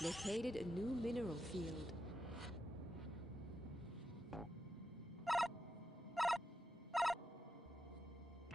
We've located a new mineral field.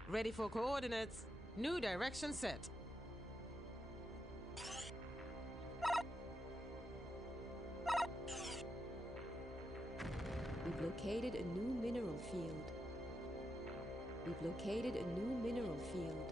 Ready for coordinates. New direction set. We've located a new mineral field. We've located a new mineral field.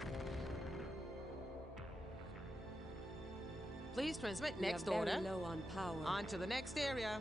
Please transmit We next order. low on power. On to the next area.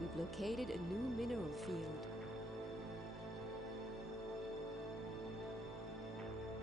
We've located a new mineral field.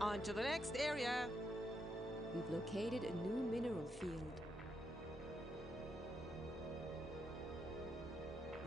On to the next area. We've located a new mineral field.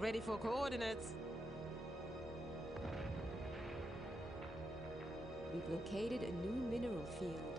Ready for coordinates. We've located a new mineral field.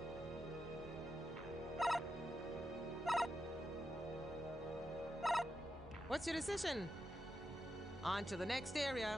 What's your decision? On to the next area.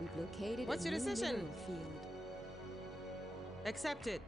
We've located What's a your decision? field. Accepted.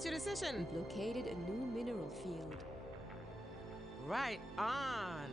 What's your decision? We've located a new mineral field. Right on.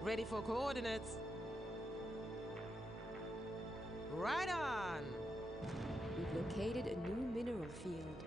Ready for coordinates. Right on. We've located a new mineral field.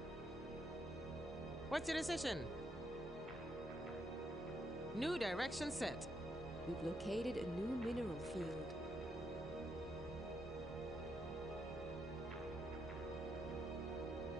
What's your decision? New direction set. We've located a new mineral field.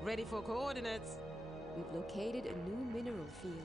Ready for coordinates. We've located a new mineral field.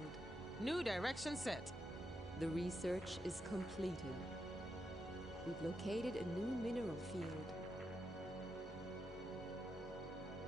New direction set. The research is completed. We've located a new mineral field.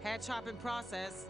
Head chopping process.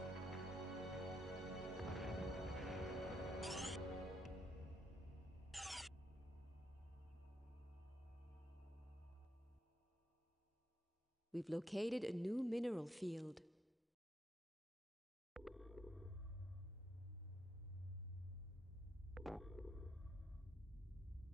We've located a new mineral field.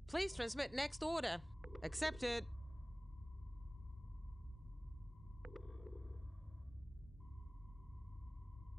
Please transmit next order. Accepted.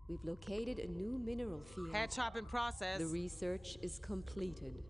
We've located a new mineral field. Head chopping process. The research is completed.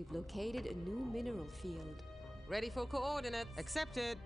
We've located a new mineral field. Ready for coordinates. Accepted.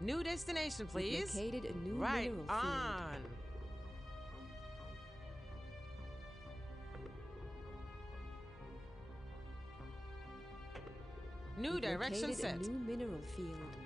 New destination, We've please. located a new right mineral field. on. New We've direction located set. a new mineral field.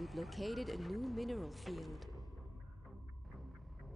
We've located a new mineral field.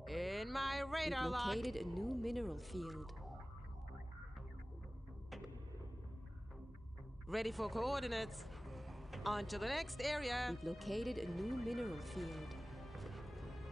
In my radar We've radar lock. located a new mineral field. Ready for coordinates. On to the next area. We've located a new mineral field.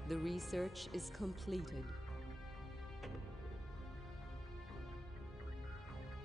The research is completed.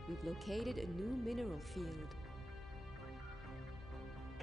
We've located a new mineral field.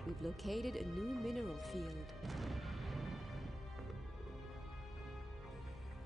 We've located a new mineral field.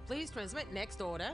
Please transmit next order.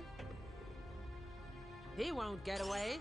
He won't get away.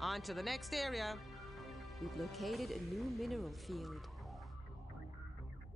On to the next area. We've located a new mineral field.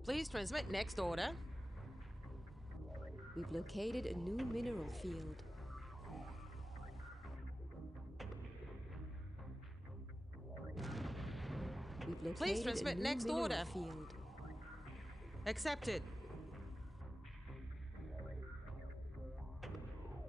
Please transmit next order. We've located a new mineral field. located Please transmit next order. Field. Accepted.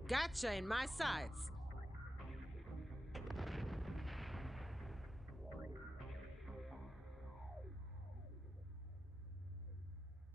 Gotcha in my sights.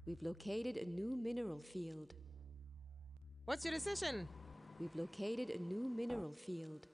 We've located a new mineral field. What's your decision? We've located a new mineral field.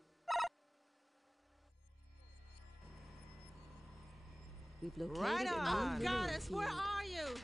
We've located Right on. mineral Goddess, field. where are you?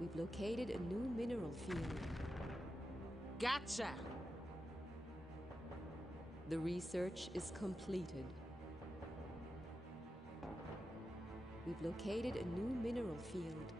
We've located a new mineral field. Gotcha. The research is completed. We've located a new mineral field.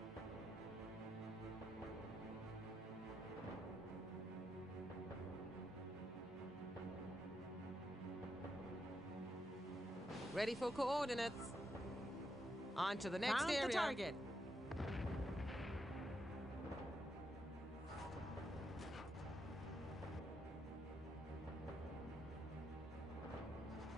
Ready for coordinates. On to the next Found the area. target.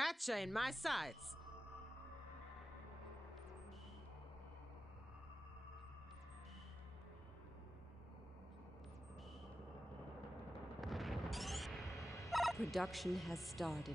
Gotcha in my sights. Production has started.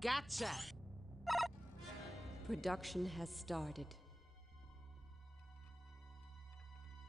Gotcha. Production has started.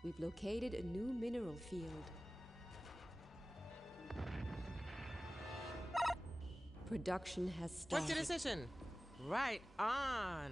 We've located a new mineral field. Production has started. What's your decision? Right on.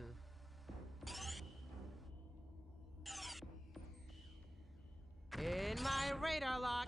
In my radar lock.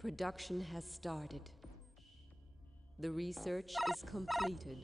Production has started. The research is completed.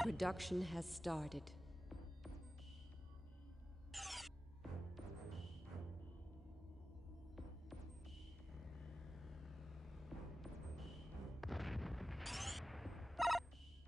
Production has started.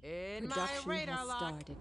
In my Production radar has lock. started.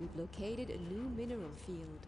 We've located a new mineral field.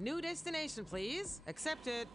New destination, please. Accepted.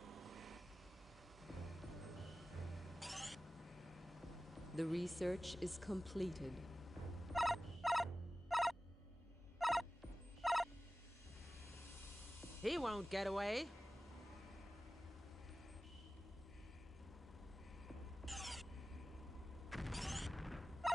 The research is completed. He won't get away.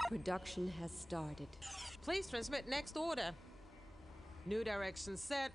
Production has started. Please transmit next order. New direction set.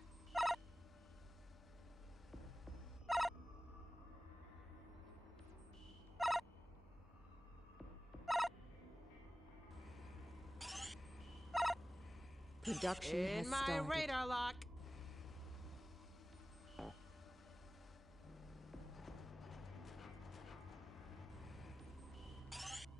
Production In has my started. radar lock.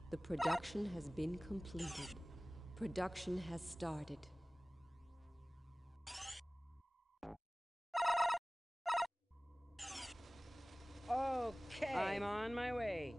The production has been completed. Production has started. Okay. I'm on my way.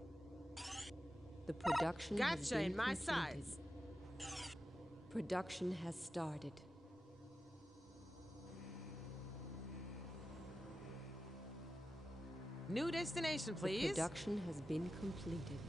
The production has Gotcha been in my completed. sights. Production has started. New destination, The please. production has been completed.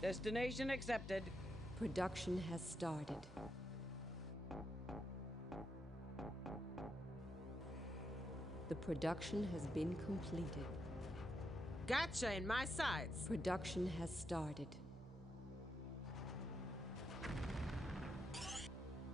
Destination accepted. Production has started. The production has been completed. Gotcha in my sights. Production has started.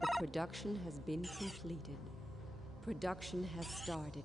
The production has been completed. Production has started.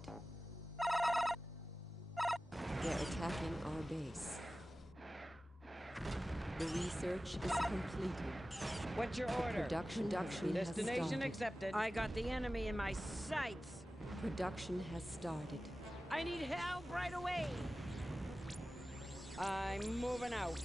They're attacking our base. The research is completed. What's your order? Production, production has Destination accepted. I got the enemy in my sights. Production has started. I need help right away. I'm moving out.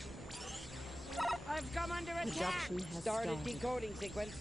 I've come under attack. Production has Started started. decoding sequence.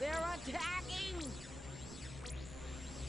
They're attacking.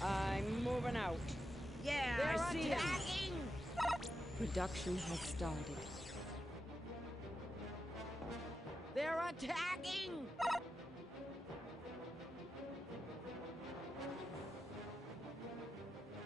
I'm moving out. Yeah, They're I see him. attacking! Production has started. They're attacking!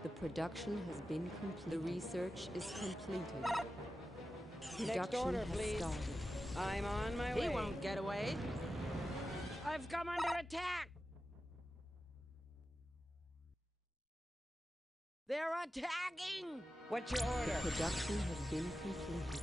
The production has been complete. The research is completed. Production order, has please. started. I'm on my He way. won't get away. I've come under attack! They're attacking! What's your order? Production has been completed.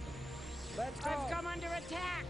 Let's go. I've come under attack!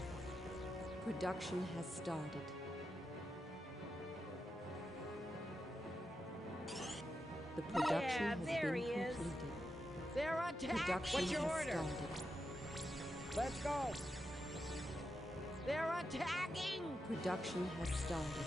Production has started. The production Yeah, has there been he is. completed. They're attacking! Production What's your has order? started. Let's go. They're attacking! Production has started.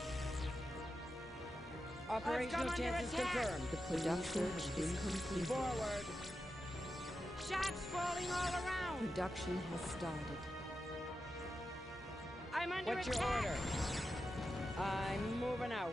Operational chances confirmed. The production has been completed. Forward. Shots falling all around! Production has started. I'm under What's your order? I'm moving out.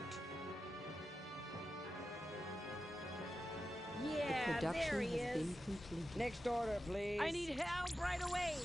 The Yeah, there he has is. been completed. Next order, please. I need help right away!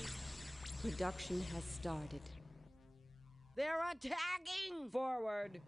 Production has started. They're attacking! Forward.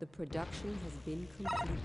The production has been completed.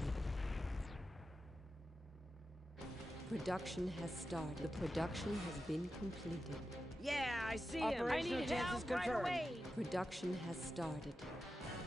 Production has started. The production has been completed. Yeah, I see him. I need chances help right away. Production has started.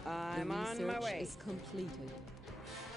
I'm the on research my way. is completed.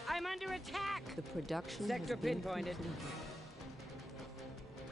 I'm under attack. The production Sector has been pinpointed. completed.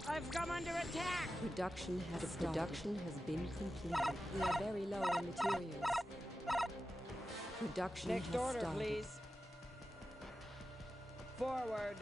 I've come under attack. Production has the production has been completed. We are very low on materials. Production Next has order, started. please. Forward.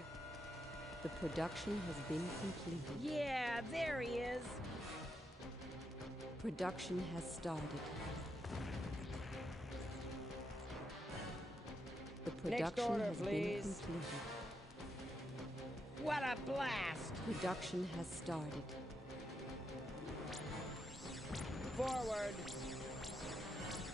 The production has been completed. Yeah, there he is. Production has started. The Next production order, has been completed. What a blast. Production has started. Forward.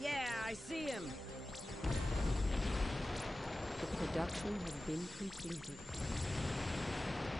Yeah, I see him. The production has been completed.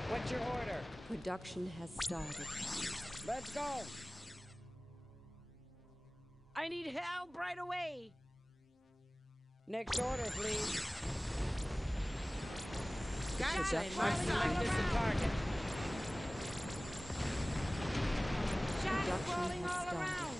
What's your order? Production has started. Let's go. I need help right away. Next order, please. Gotcha. production My has son. This is target. Production has started.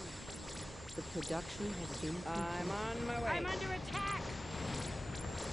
The production has been completed. I'm on my way. I'm under attack.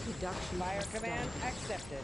Production Fire command accepted.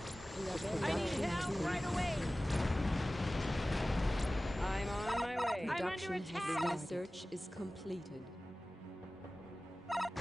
I need help right away. I'm on my way. I'm under attack. the research is completed.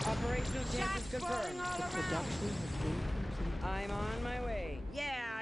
Operational chances confirmed. The production has been completed. I'm on my way.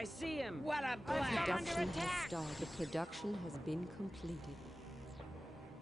Yeah, I see him. What a blast. I'm under Production has started. The production has been completed.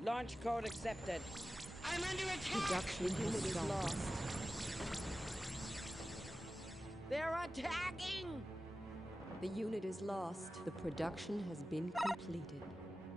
Launch code accepted. I'm under attack. Production has started. They're attacking. The unit is lost. The production has been completed.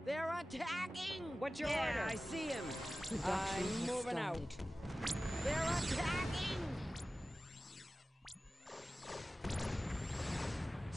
They're attacking. What's your yeah, order? I see him. Production I'm has moving out. started. They're attacking.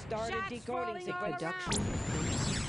Started Shots decoding falling sequence. Production has been completed.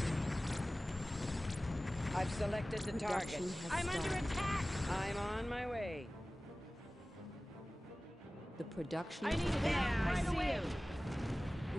I've selected the target. Production I'm under attack. I'm on my way. The production I need has been help right completed. away.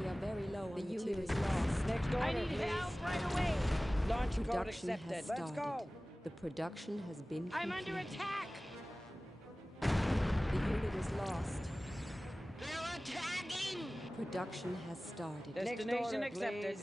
We are very low on The unit materials. is lost. Next order, I need please. help right away. Launch code Production accepted. has Let's started. go. The production has been I'm completed. under attack. The unit is lost. They're attacking. Production has started. Next Destination order, accepted.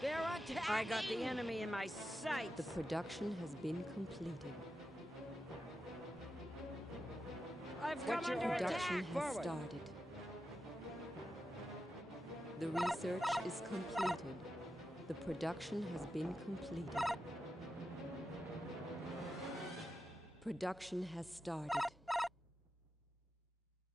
They're attacking. I got the enemy in my sights. The production has been completed. I've come What's your under? Production attack. has Forward. started. The research is completed. The production has been completed. Production has started.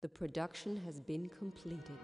The production has been completed.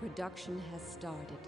Production has started.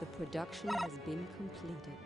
The production has been completed.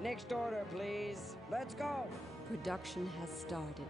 Next order, please. Let's go. Production has started.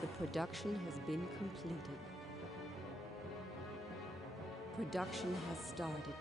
The production has been completed. Production has started.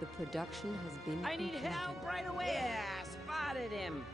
The production has been I need completed. help right away! Yeah, spotted him!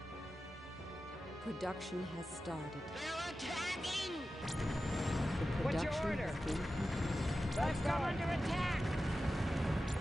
Production has started. They're attacking! The What's your production order? has been completed. Let's come under attack!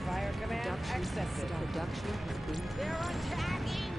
Fire command Production accepted. Production has been They're attacking!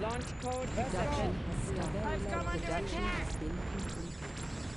Launch code Production has started. I've come under Production attack. has been completed.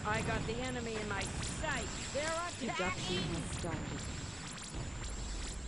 I got the enemy in my sight. They're attacking! Production has started.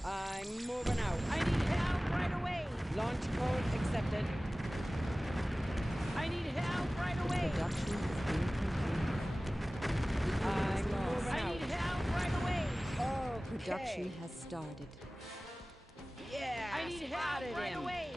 I'm moving out. I need help right away. Launch code accepted. I need help right away. Production has been completed. I'm is moving I need help right away. Oh, okay. Production has started. Yeah. I need help right away.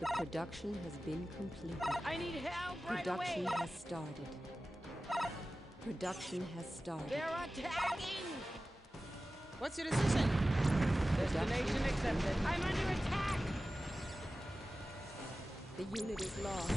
The production has been completed. I need help right Production away. has started. Production has started. They're attacking. What's your decision? Destination accepted. I'm under attack. The unit is lost.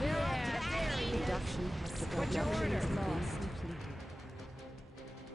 They're attacking. Production has started. What's your order? been completed.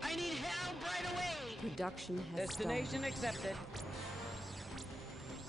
I need help right away. Production has Destination accepted.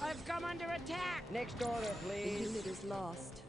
I've come under attack. Next order, started. The unit is lost.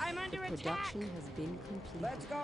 I'm The under attack. production has been completed. Let's go.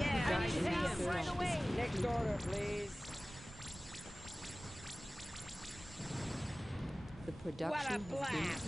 Yeah, I Production need help right away. Next order, please. The production has been blast.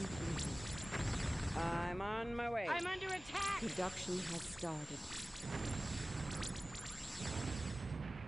I'm on my way. I'm under attack. Production has started.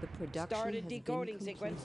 The production Started has decoding been sequence.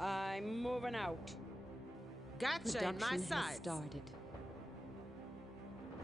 I'm moving out. Gotcha in my Production has sights. started.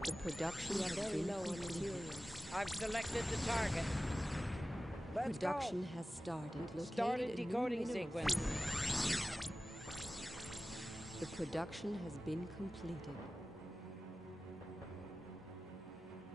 The production has been completed. I've selected the target. Let's Production go. has started. Located Started decoding sequence. The production has been completed.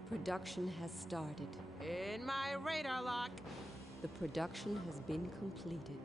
Production has started. In my radar lock. The production has been completed.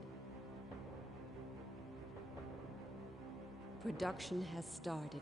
Production has started.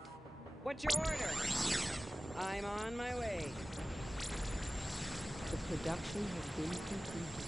What's your order? I'm on my way. Production has been completed.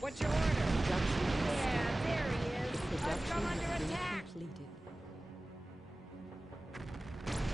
What's your order? Production Yeah, there he is. I've production come under has been attack. completed.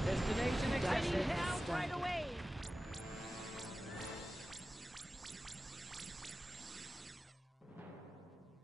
Destination I need accepted. help right away.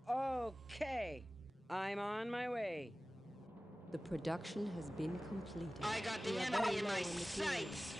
Okay. I'm on my way. The production has been completed. I got the enemy in my sights.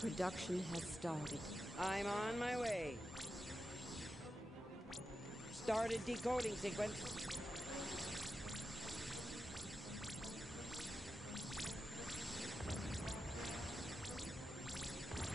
Production has started. I'm on my way. Started decoding sequence.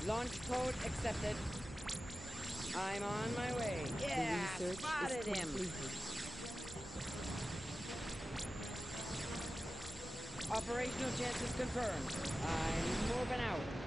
Launch code accepted. I'm on my way. Yeah, the research spotted is him. Operational chances confirmed. I'm moving out.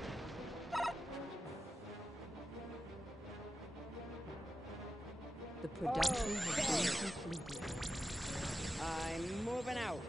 The production has been oh. completed. I'm moving out.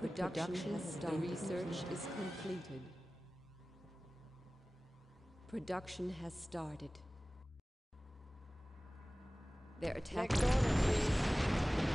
The production has started. The research is completed. Production has started. Their attack Next order, please.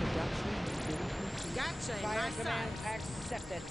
production has been completed. Gotcha Fire my command sights. accepted.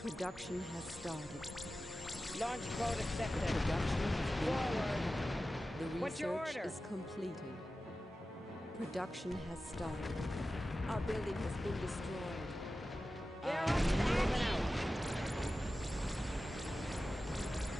Production has started. Launch code accepted. Production has been Forward. The research is completed. Production has started. Our building has been destroyed. I'm moving out.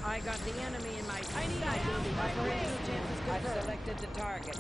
I got the enemy in my I need help. Operational chances confirmed. I've selected the target.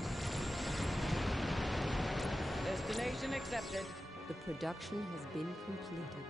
Destination accepted. The production has been completed.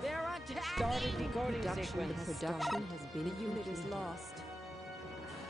They're attacking. Started decoding Production, sequence. the production has been The unit is lost.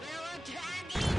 They're attacking.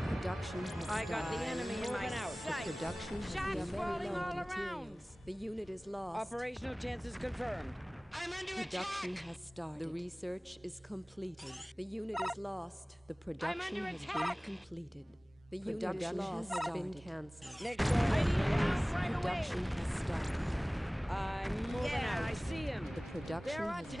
Production has I got the died. enemy in my out. sight. The production has Shots been very falling low on all around. materials. The unit is lost. Operational chances confirmed. I'm under Production has started. The research is completed. The unit is lost. The production under has attack. been completed. The unit Production loss has has been cancelled. Next order, I need please. help right away. Production has started. I'm moving Yeah, out. I see him. The production They're has been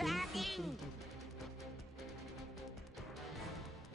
attacking! completed.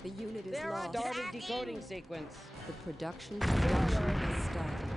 The unit is They're lost. Started decoding sequence. The production production has started.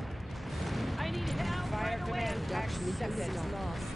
I need help Fire right command Production unit accepted. is lost.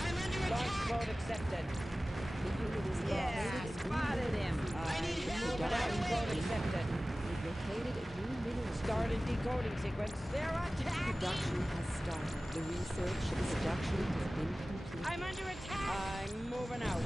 I'm under Launch attack. code accepted. The unit is Yeah, lost. spotted him. I need help moving right. Launch code accepted. We've located a new mineral. Started decoding sequence. They're attacking. Production has started. The research and production has been completed. I'm under attack. I'm moving out.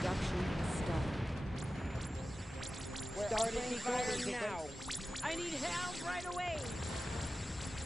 Production has started. We're Started decoding now. I need help right away.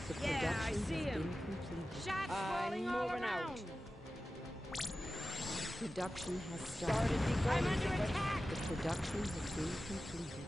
The Yeah, I see him. been completed. Shots I'm falling all moving out. Production has Started started. I'm under attack. The production has been completed.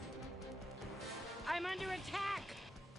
I'm under attack.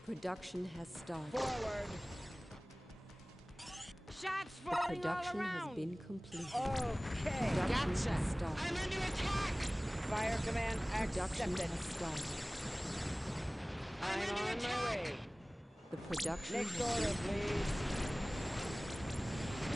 Production has started. Forward. Shots The falling all production has been completed. Okay. Production Gotcha. has started. I'm under attack. Fire command Production accepted. has started. I'm under on my way. The production Next has order, please.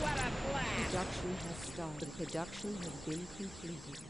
What a blast. Production has started. The production has been completed.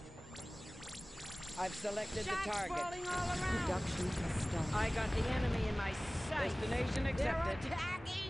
I've selected Shots the target. all. Production has started. I got the enemy in my sight. Destination They're accepted. attacking.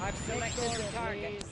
I've selected order, the target.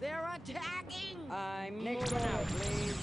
They're attacking. I'm Next moving out, please.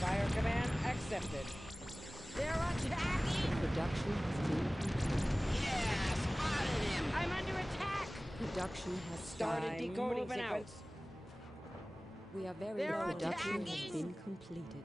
Fire command accepted. They're attacking. Production has been completed. Yeah, spotted him. I'm under attack. Production has Started started. decoding moving out. We are very They're low. Production has been completed.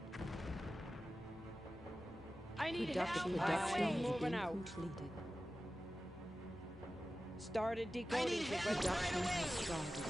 I need Production, help. I'm production Right has away. moving been out. completed. Started I decoding need help. Production has started.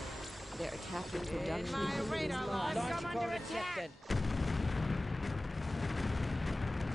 They're attacking In production. my radar lost. line. Launch under code attack. accepted.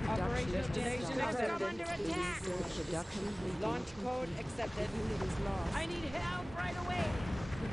Production Operation destination started. Accepted. under attack. production Launch code accepted. The unit is lost. I need help right away.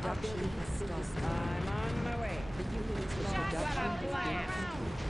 Production has started. I'm on my way. The unit is lost. Shots Production at a has been blast. completed.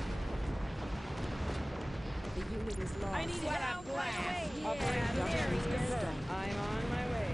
The unit is lost. I need What a help right blast. away. Operation Yeah, there he is. confirmed. I'm on my way.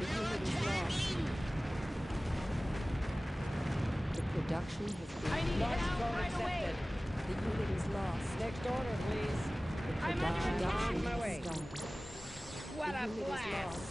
The unit is lost. The production has been. I need Launch help code right away. accepted. The unit is lost. Next order, please. The I'm under production attack. On my has way. started. What the a unit is lost.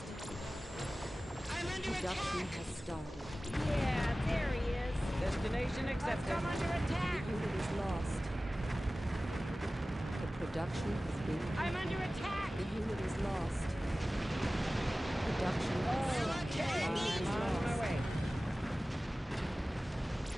I'm under Production attack. has started. Yeah, there he is. Destination I've accepted. come under attack. The unit is lost. The production has been. I'm under attack. The unit is lost. Production has started. The I'm unit is on my way.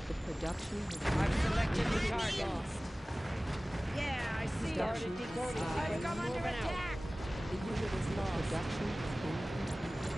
The production has I've selected the target. lost. Yeah, I see him. Started decoding I've I've come under attack. The unit is lost. Production has been completed.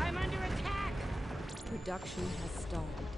I'm under attack. Production has started.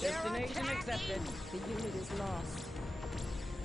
Destination accepted. The unit is lost.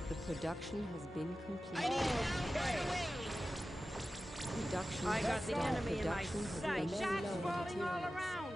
The production has been I completed. need help right away. Production I has got the started. enemy in my Production has sight. been very Shots low falling all around.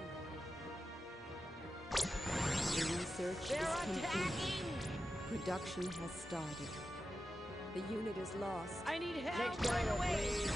The research They're is complete. attacking. Production has started. The unit is lost. I need help Next right away. please.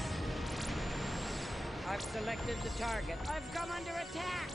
I've selected the target. I've come under attack.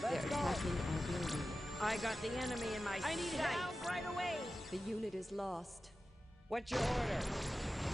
They're Let's go. attacking our building. I got the enemy in my I need help right away. The unit is lost. What's your order?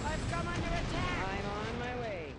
I've come under attack. I'm on my way.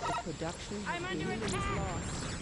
The production I'm the under unit is lost.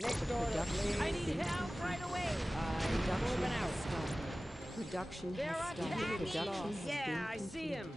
Next order, please. I need help right away. I'm Production moving out. started. Production They're has started. attacking. Production has Yeah, I see him.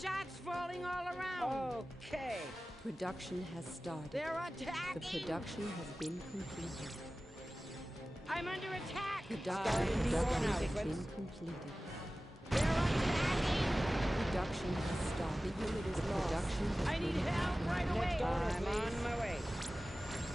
Shots falling all around. Okay. Production has started. They're attacking. The production has been completed. I'm under attack. Production, Starting production has sequence. been completed. They're attacking. Production has started. The unit is lost. Production has I need been help right away. Next I'm on my way.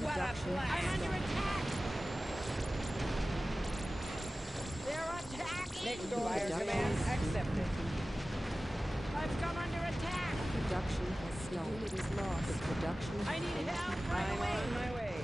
What a Production blast. I'm under attack. They're attacking. Next order, Production command accepted. completed. I've come under attack. Production has started. The unit is lost. The production I need help right I'm away. on my way.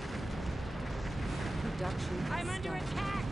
production has I'm under started. attack.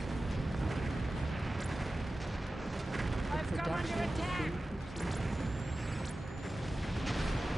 I've come Production under has attack. been completed.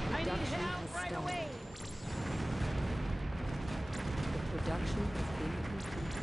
I need Production help has right started. away. The production has been completed.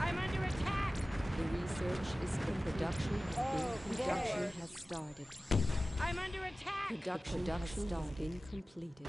I'm under attack. The research is the oh, production has Oh, been production forward. has started. I'm under attack. Production, production has been completed.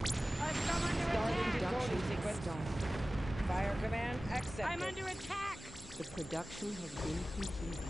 I've come under Starting attack. decoding Production sequence. started. Fire command accepted. I'm under attack. The production has been completed.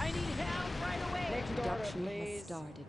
I need help right away. Next order, Production has started.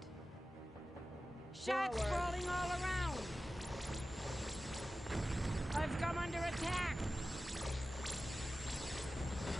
Shots Forward. falling all around. I've come under attack.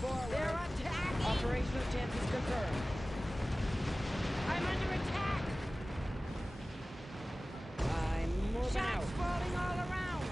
Forward. They're attacking. Operational chances confirmed. I'm under attack. I'm moving Shots out. falling all around.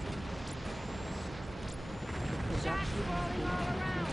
Shots falling all around.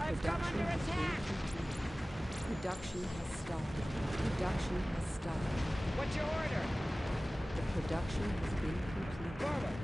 I've come under attack. Production has started. Production has started. What's your order? The production has been completed. Forward.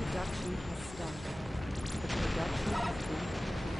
Production has started. The production has been completed.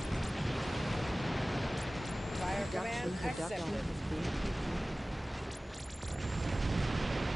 Fire Production, command production accepted. has.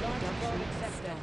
Launch Production accepted.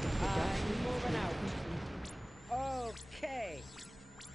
The uh, production moving out. Okay.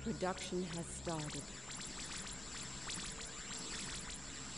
Production has started.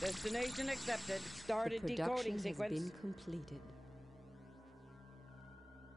Destination accepted. Started The production decoding has sequence. been completed.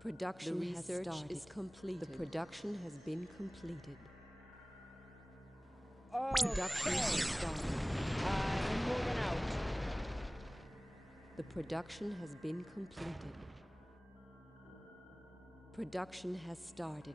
Production The has research started. is completed. The production has been completed. Production Okay. has started. I'm moving out. The production has been completed. Production has started.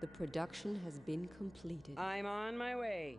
The production has been completed. I'm on my way.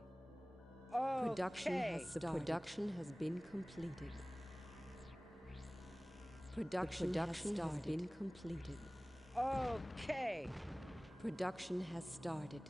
Production has started. The production has been completed. Production, production has been completed. Okay. Production has started.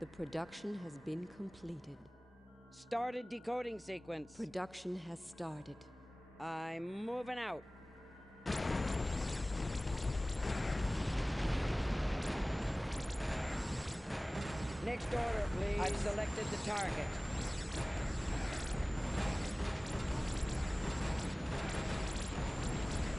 The production has been completed. Started decoding sequence. Production has started. I'm moving out. Next order, please. I've selected the target.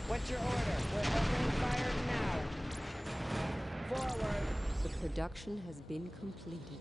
What's your order? We're opening fire now. Forward. Production has been completed.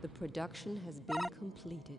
The production has been completed.